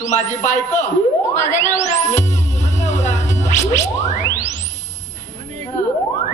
तू माझी बायको.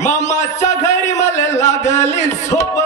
मामाच्या घरी मला लागली सोप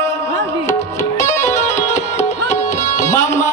मामा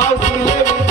Mouse 11.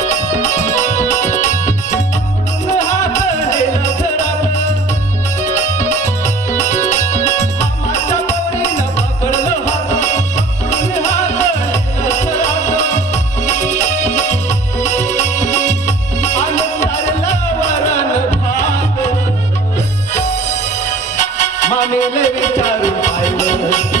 म्हणेल विचारू पाहिलं